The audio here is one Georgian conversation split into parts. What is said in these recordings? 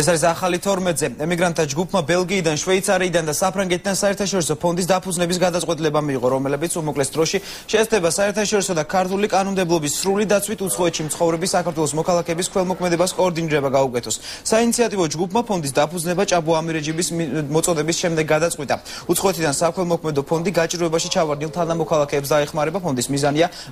ეს არის ახალი 12-ზე ემიგრანტთა ჯგუფმა ბელგიიდან, შვეიცარიიდან და საფრანგეთიდან საერთაშორისო ფონდის დაფუძნების გადაწყვეტილება მიიღო, რომელებიც უმოკლეს დროში შეესწება საერთაშორისო და ქართული კანონმდებლობის სრული დაცვით უცხოეთში მცხოვრები საქართველოს მოქალაქეების ქველმოქმედებას კოორდინირება გაუკეთოს. საინიციატივო ჯგუფმა ფონდის დაფუძნება ჭაბო ამირეჯიბის მოწოდების შემდეგ გადაწყვიტა. უცხოეთიდან საქველმოქმედო ფონდი გაჭირვებაში ჩავარდნილ თანამოქალაქეებს დაეხმარება. ფონდის მიზანია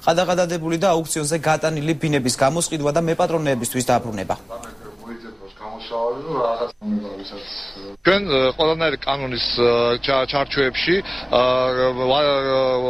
ყადაღადადებული და აუქციონზე გატანილი ბინების გამოსყიდვა და მეპატრონეებისთვის დაბრუნება. გამოსავალი და რაღაც მომებავისაც ჩვენ ყველანაირი კანონის ჩარჩოებში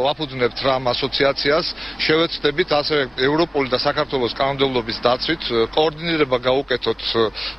ვაფუძნებთ რამ ასოციაციას შევეცდებით ასევე ევროპული და საქართველოს კანონმდებლობის დაცვით კოორდინირება გაუკეთოთ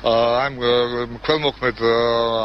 ამ ქველმოქმედ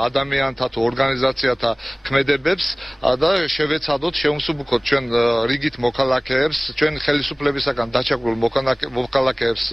ადამიანთა თუ ორგანიზაციათა ქმედებებს და შევეცადოთ შეუმსუბუქოთ ჩვენ რიგით მოქალაქეებს ჩვენ ხელისუფლებისაგან დაჩაგრულ მოქალაქეებს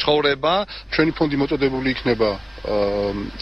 ცხოვრება. ჩვენი ფონდი მოწოდებული იქნება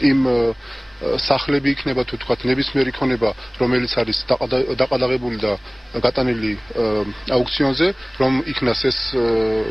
იმ სახლები იქნება თუ თქვათ ნებისმიერი ქონება რომელიც არის დაყადაღებული და გატანილი აუქციონზე რომ იქნას ეს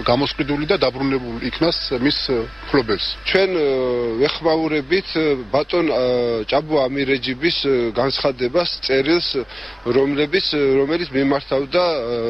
გამოსყიდული და დაბრუნებული იქნას მის ფლობელს ჩვენ ვეხმაურებით ბატონ ჭაბო ამირეჯიბის განცხადებას წერილს რომლებიც რომელიც მიმართავდა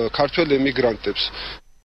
ქართველ ემიგრანტებს